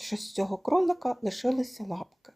от ще з цього кролика лишилися лапки.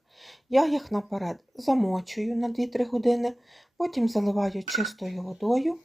Я їх наперед замочую на 2-3 години, потім заливаю чистою водою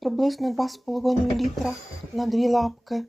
приблизно 2,5 літра на 2 лапки.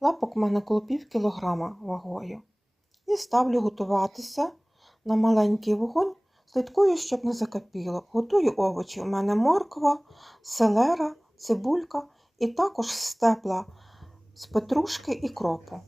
Лапок в мене коло пів кілограма вагою. І ставлю готуватися на маленький вогонь. Слідкую, щоб не закипіло. Готую овочі. У мене морква, селера, цибулька і також степла з петрушки і кропу.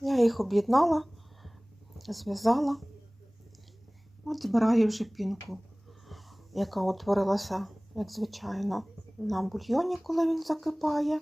Я їх об'єднала, зв'язала. От збираю вже пінку, яка утворилася, як звичайно, на бульйоні, коли він закипає.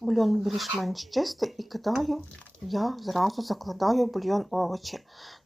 Бульйон більш-менш чистий і кидаю, я зразу закладаю бульйон овочі.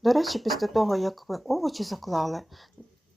До речі, після того, як ви овочі заклали,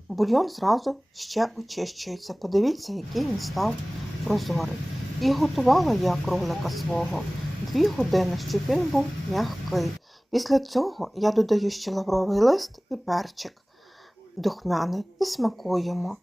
бульйон зразу ще очищується. Подивіться, який він став прозорий. І готувала я кролика свого 2 години, щоб він був м'який. Після цього я додаю ще лавровий лист і перчик духмяний і смакуємо.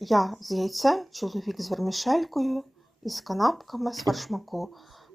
Я з яйцем, чоловік з вермішелькою і з канапками з фаршмаку.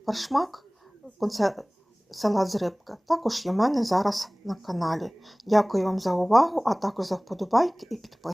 Фаршмак, салат з рибки, також є в мене зараз на каналі. Дякую вам за увагу, а також за вподобайки і підписки.